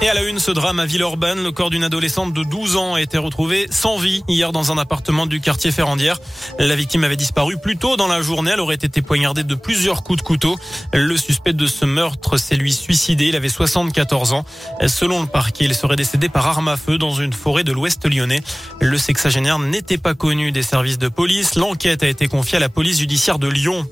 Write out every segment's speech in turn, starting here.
Et à la une, ce drame à Villeurbanne, le corps d'une adolescente de 12 ans a été retrouvé sans vie hier dans un appartement du quartier Ferrandière. La victime avait disparu plus tôt dans la journée. Elle aurait été poignardée de plusieurs coups de couteau. Le suspect de ce meurtre s'est lui suicidé. Il avait 74 ans. Selon le parquet, il serait décédé par arme à feu dans une forêt de l'ouest lyonnais. Le sexagénaire n'était pas connu des services de police. L'enquête a été confiée à la police judiciaire de Lyon.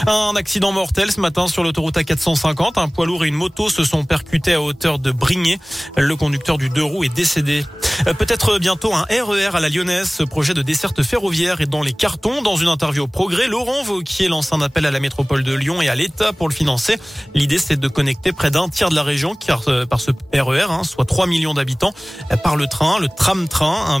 Un accident mortel ce matin sur l'autoroute A450. Un poids lourd et une moto se sont percutés à hauteur de Brignais. Le conducteur du deux roues est décédé. Euh, peut-être bientôt un RER à la Lyonnaise. Ce projet de desserte ferroviaire est dans les cartons. Dans une interview au Progrès, Laurent Vauquier lance un appel à la métropole de Lyon et à l'État pour le financer. L'idée, c'est de connecter près d'un tiers de la région euh, par ce RER, hein, soit 3 millions d'habitants, euh, par le train, le tram-train, un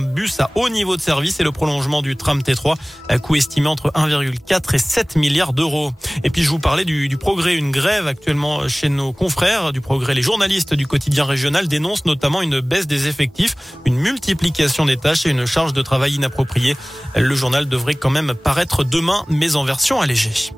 bus à haut niveau de service et le prolongement du tram T3, coût estimé entre 1,4 et 7 milliards d'euros. Et puis, je vous parlais du Progrès, une grève actuellement chez nos confrères du Progrès. Les journalistes du quotidien régional dénoncent notamment une baisse des effectifs, une multiplication des tâches et une charge de travail inappropriée. Le journal devrait quand même paraître demain, mais en version allégée.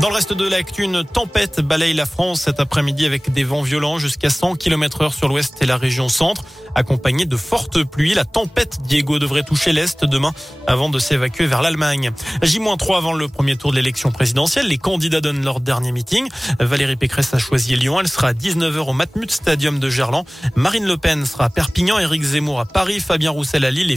Dans le reste de l'actu, une tempête balaye la France cet après-midi avec des vents violents jusqu'à 100 km heure sur l'ouest et la région centre, accompagnée de fortes pluies. La tempête Diego devrait toucher l'est demain avant de s'évacuer vers l'Allemagne. J-3 avant le premier tour de l'élection présidentielle. Les candidats donnent leur dernier meeting. Valérie Pécresse a choisi Lyon. Elle sera à 19h au Matmut Stadium de Gerland. Marine Le Pen sera à Perpignan, Éric Zemmour à Paris, Fabien Roussel à Lille et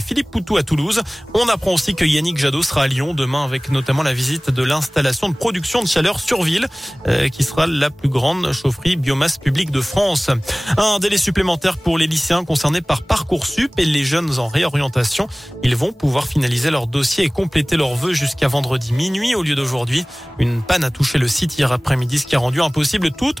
Philippe Poutou à Toulouse. On apprend aussi que Yannick Jadot sera à Lyon demain avec notamment la visite de l'installation de production de chaleur sur ville, euh, qui sera la plus grande chaufferie biomasse publique de France. Un délai supplémentaire pour les lycéens concernés par Parcoursup et les jeunes en réorientation. Ils vont pouvoir finaliser leur dossier et compléter leurs vœux jusqu'à vendredi minuit au lieu d'aujourd'hui. Une panne a touché le site hier après-midi, ce qui a rendu impossible toute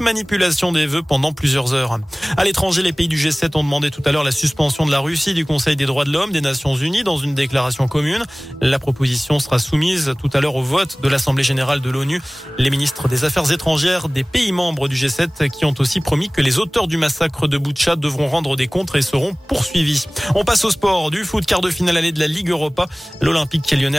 manipulation des vœux pendant plusieurs heures. À l'étranger, les pays du G7 ont demandé tout à l'heure la suspension de la Russie du Conseil des droits de l'homme des Nations Unies dans une déclaration commune. La proposition sera soumise tout à l'heure au vote de l'Assemblée générale de l'ONU. Les ministres des Affaires étrangères des pays membres du G7 qui ont aussi promis que les auteurs du massacre de Boutcha devront rendre des comptes et seront poursuivis. On passe au sport du foot quart de finale allée de la Ligue Europa. L'Olympique lyonnais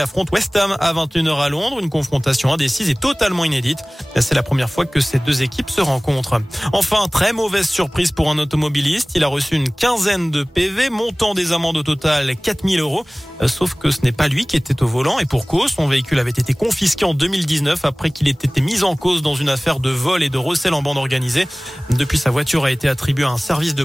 affronte West Ham à 21h à Londres, une confrontation indécise et totalement inédite. C'est la première fois que ces deux équipes se rencontrent. Enfin, très mauvaise surprise pour un automobiliste. Il a reçu une quinzaine de PV, montant des amendes au total 4000 euros. Euh, sauf que ce n'est pas lui qui était au volant et pour cause, son véhicule avait été confisqué en 2019 après qu'il ait été mis en cause dans une affaire de vol et de recel en bande organisée. Depuis, sa voiture a été attribuée à un service de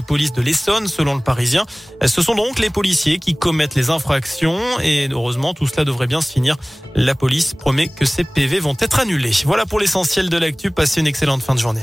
police de l'Essonne, selon le Parisien. Ce sont donc les policiers qui commettent les infractions et heureusement, tout cela devrait bien se finir. La police promet que ces PV vont être annulés. Voilà pour l'essentiel de l'actu. Passez une excellente fin de journée.